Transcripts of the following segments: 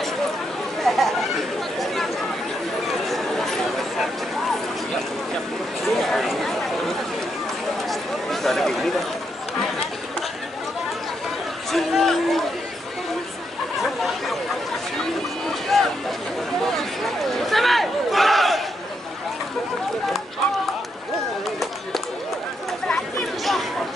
Bye.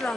Hai.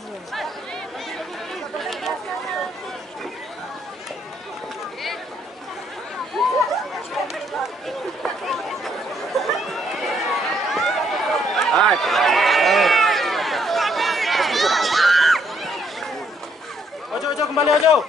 Ojo, ojo, kembali, ojo.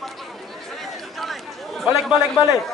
Balik, balik, balik.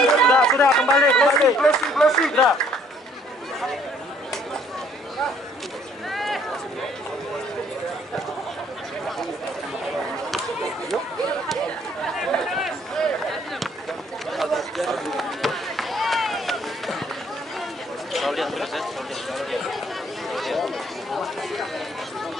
Sudah, sudah kembali, kembali. Closing, closing. Sudah.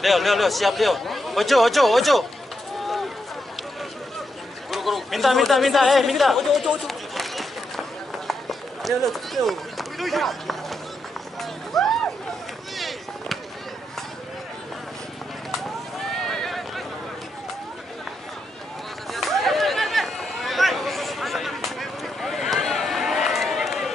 Leo, Leo, Leo, siap Leo. Ojo, ojo, ojo. Minta, minta, minta, eh, minta. Ojo, ojo, ojo.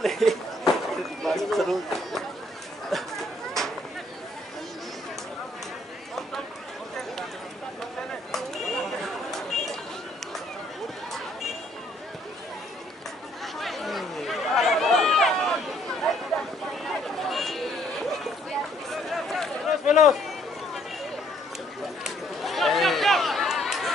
んねえ。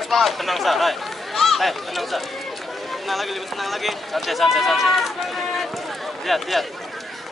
Rai, Rai, tenang sa, Rai. Rai, tenang sa. Tenang lagi, lebih tenang lagi. Santai, santai, santai. Lihat, lihat.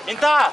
Minta.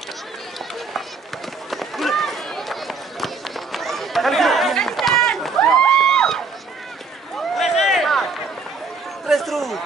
Tres terus.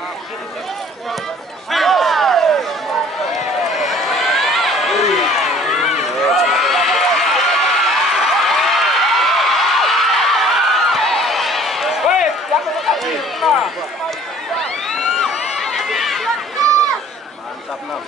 Mantap, Nam.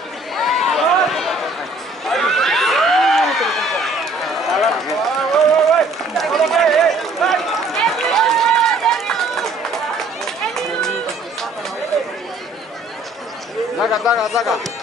Zaga, zaga, zaga.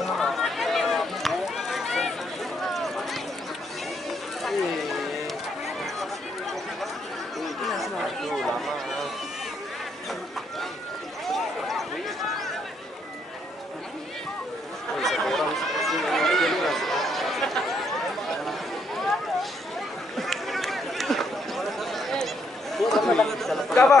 Apa?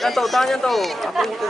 Yang tahu tanya tahu. Apa itu?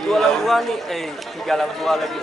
Dua lawan dua eh tiga lawan dua lagi.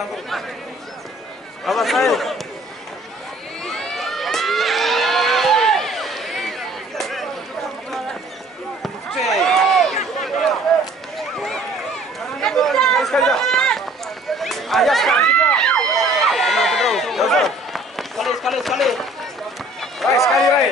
Apa saya? Sekali. Ayah sekarang. Tenang terus. sekali, sekali. Rai, sekali, Rai.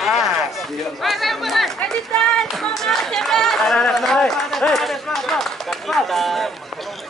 Ya, lain pas. Siang beko, kan itu.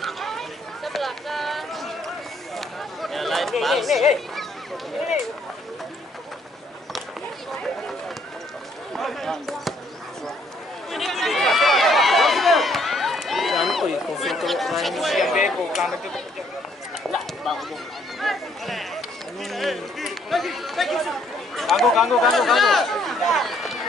Ganggu, ganggu, ganggu, ganggu.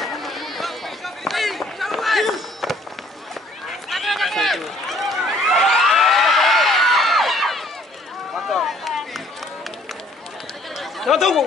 Jangan tunggu.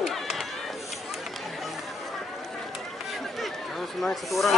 Semangat satu orang.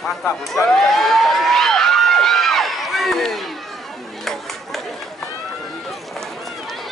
Mantap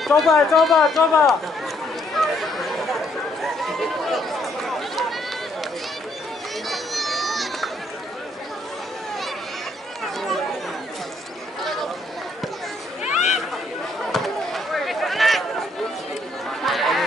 招吧，招吧，招吧。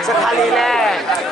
这卡里嘞。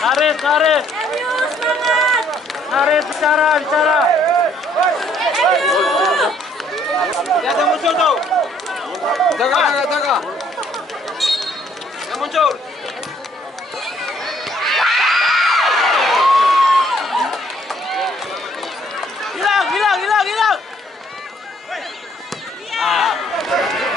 Narin, narin. Narin bicara, bicara.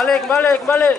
Balik, balik, balik.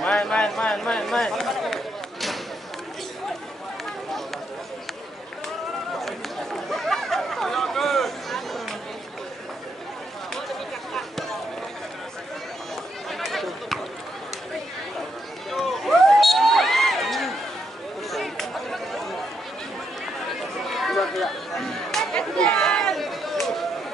Main, main, main, main, main.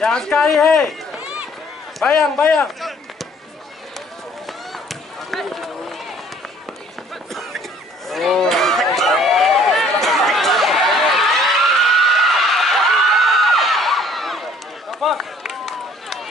Jangan sekali, hei. Bayang, bayang.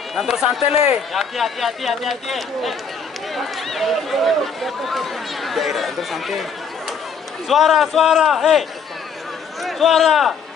Nanti santai le. Hati, hati, hati, hati, hati. Daerah santai. Suara, suara, hei. Suara.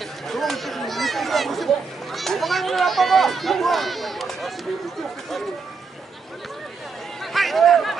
はい。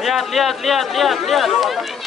Lihat, lihat, lihat, lihat, lihat.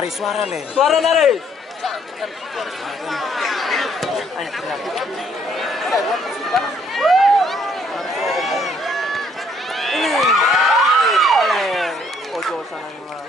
Nari suara le. Suara Naris. Ini. Oleh ojo sana memang.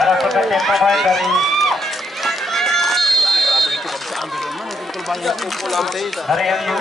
Ada pemain dari dari MU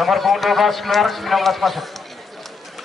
nomor punggung 12 keluar 19 masuk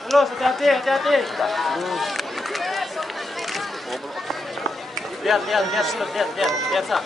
Halo, hati-hati, hati-hati. Lihat, lihat, lihat, lihat, lihat, lihat, lihat, Sa.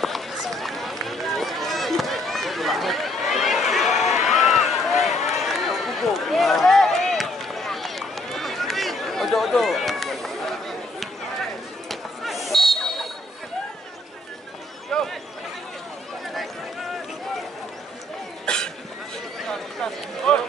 Ojo ojo.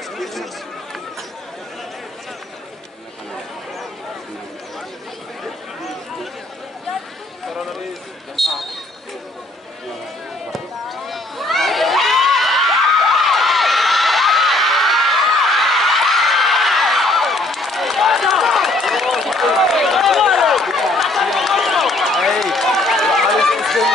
Semangat,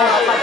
Hey!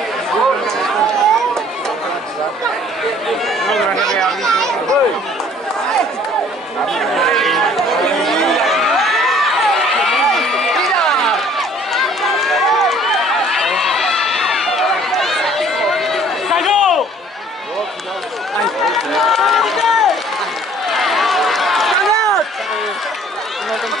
Nomor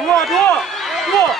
Dua, dua, dua.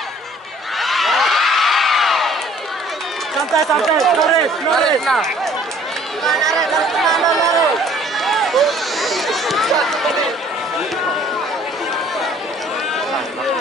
Santai, santai. Noris, Noris.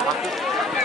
Bangkit,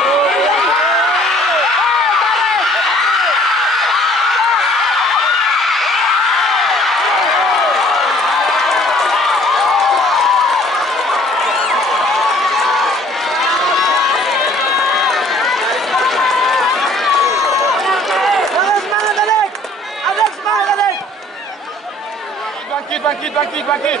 bangkit, bangkit, bangkit.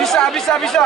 Bisa, bisa, bisa.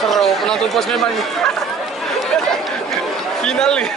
Seru, penonton pos memang nih. Final nih.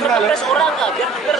Final. ya? orang nggak? Biar biar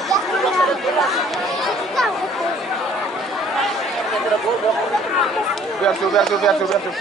Biar tuh, biar tuh, biar tuh, biar tuh.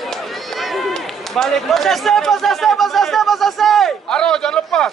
balik. Posisi, posisi, posisi, posisi. Aro, jangan lepas.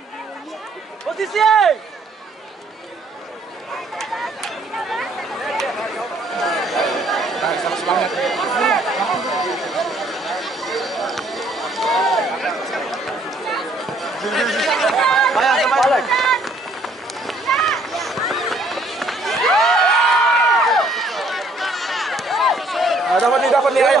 Dapat nih, dapat nih, ayo.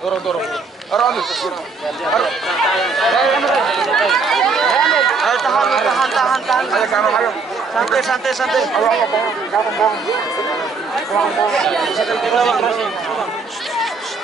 Dorong, dorong. Aro. Ayo tahan, tahan, tahan, tahan. Santai, santai, santai. Ayo.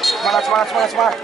Semangat, semangat, semangat, semangat.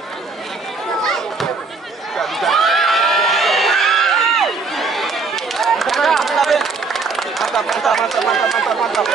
Mantap, mantap, mantap, mantap, mantap, mantap.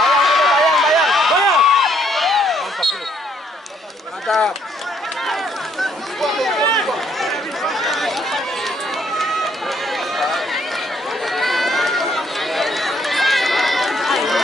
Bayang, bayang, bayang. Mantap.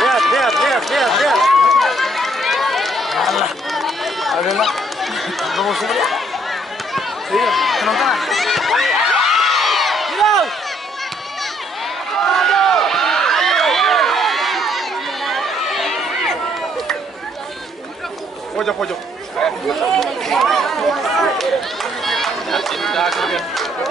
Lihat, lihat, lihat, lihat, lihat. Ada lah. Promosi. Iya, penonton. Hilang. Pojok, pojok.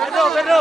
Pedro, Pedro.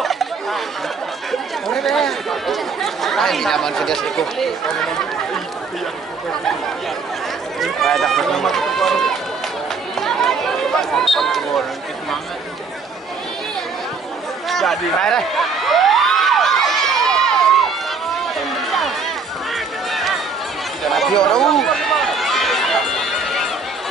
Ay, naman sa gas ko. Ay, dapat naman. Pagkumoran, kitmangan. Jadi. Pera. Nabi orang.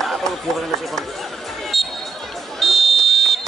아, 바로 비어가는 것을 보내.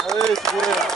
아이, 그래.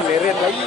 Leren lagi.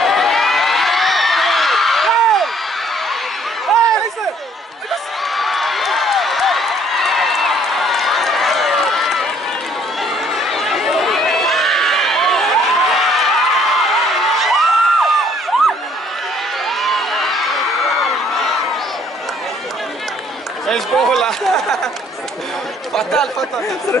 Fatal.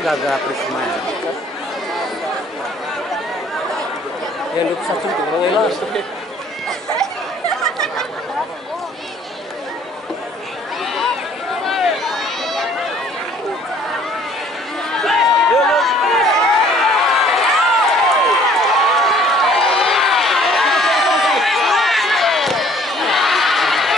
Gagal Prisma. Yang lupa satu tu orang elas.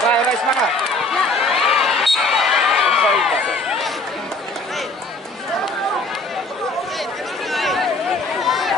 Rai, Rai semangat.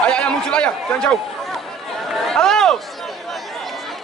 Ayah, ayah muncul ayah, jangan jauh. Halo.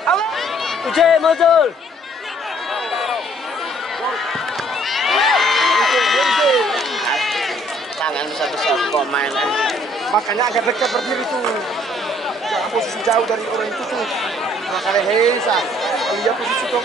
Halo. Uje, muncul. tangan besar-besar pemain Makanya agak dekat berdiri. Jangan posisi jauh dari orang itu tuh. Makanya hesa. Lihat posisi tuh.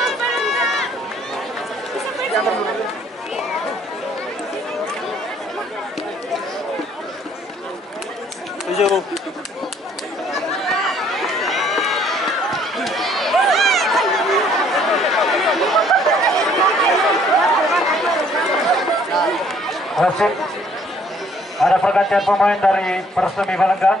Persemi Balenggang.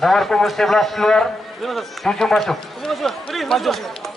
Nomor punggung 11 keluar, 7 masuk. Maju. Halo,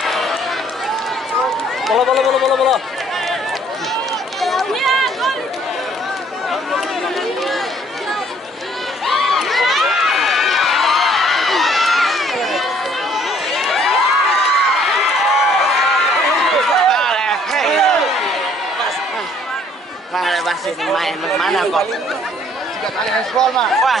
transforma. Wah.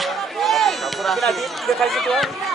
Nanti tiga kali sentuhan.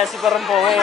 Bahaya si perempuan.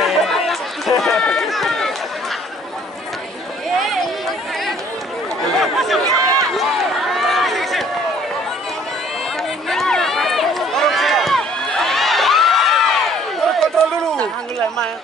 Kontrol dulu. alhamdulillah main.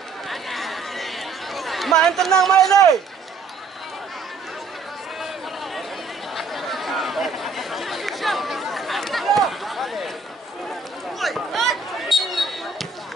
Main tenang, main deh.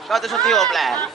Kau tu setiap lah.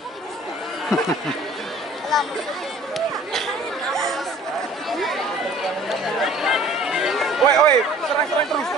Woi, woi, serang, serang terus.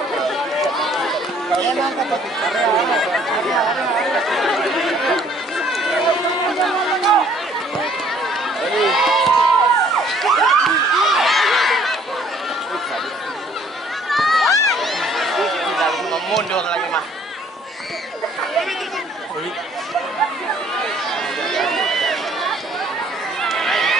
Mundur lagi mah.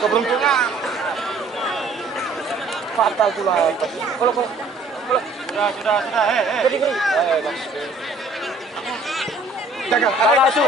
Keberuntungan. Fatal pula. Kalau kalau Sudah, sudah, sudah. Hei, hei. jadi. Eh. Jaga. Ada su.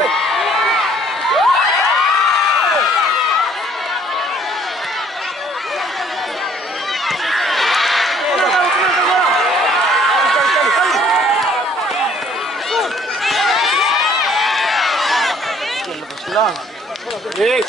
Eh,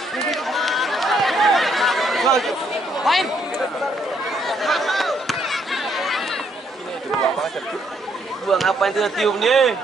Main. buang apa yang tidak tiup nih?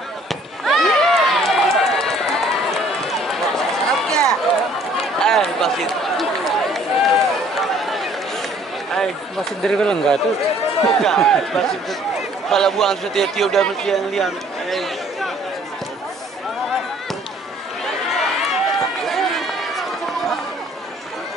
Eh, basit. Eh, Masih dari enggak tuh. bukan. Basit. Kalau buang sudah tiup dan yang lian. Eh.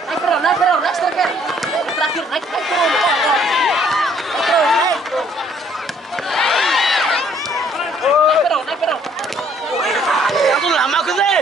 Naik terus, naik terus, naik terakhir. Terakhir, naik, naik terus. Oh, oh. Naik terus, naik. Naik terus, naik terus. Kamu lama ke sih?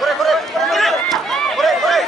Duel veloz. Terus, terus.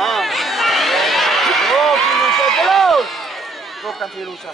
Oh, Filusa veloz. Bukan Filusa.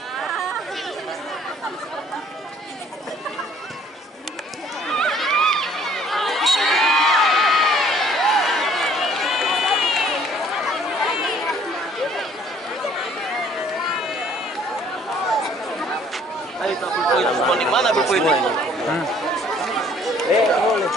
Ayo, tak berpoin. Semua di mana berpoin? Eh, boleh.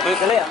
Poin kali ya?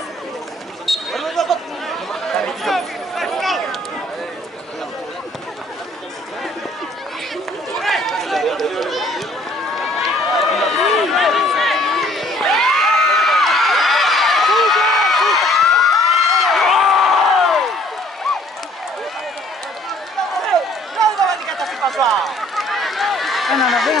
Semangat, eh,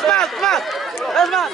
semangat, semangat. Eh, semangat.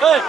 Hei.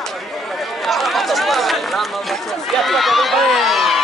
Ya, ya, ya.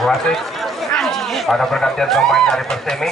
Wasit. Ada pergantian pemain dari Persemi.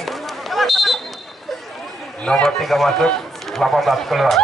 Nomor 3 masuk, 18 keluar.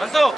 Masuk.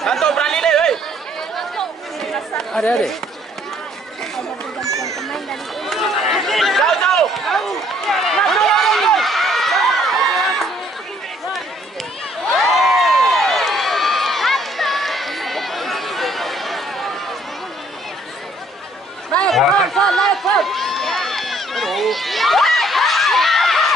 Kanto berani deh, hei. Ada ada.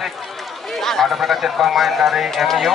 Ada perkecil pemain dari MU.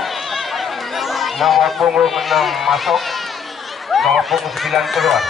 Nomor punggung 6 masuk. Nomor punggung 9 keluar.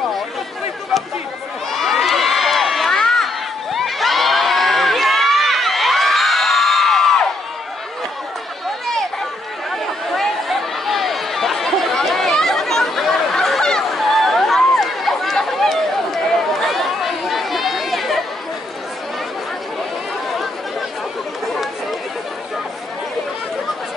Oh.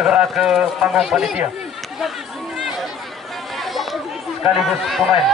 segera ke panggung panitia sekaligus pemain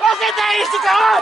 Você tem isso, calor!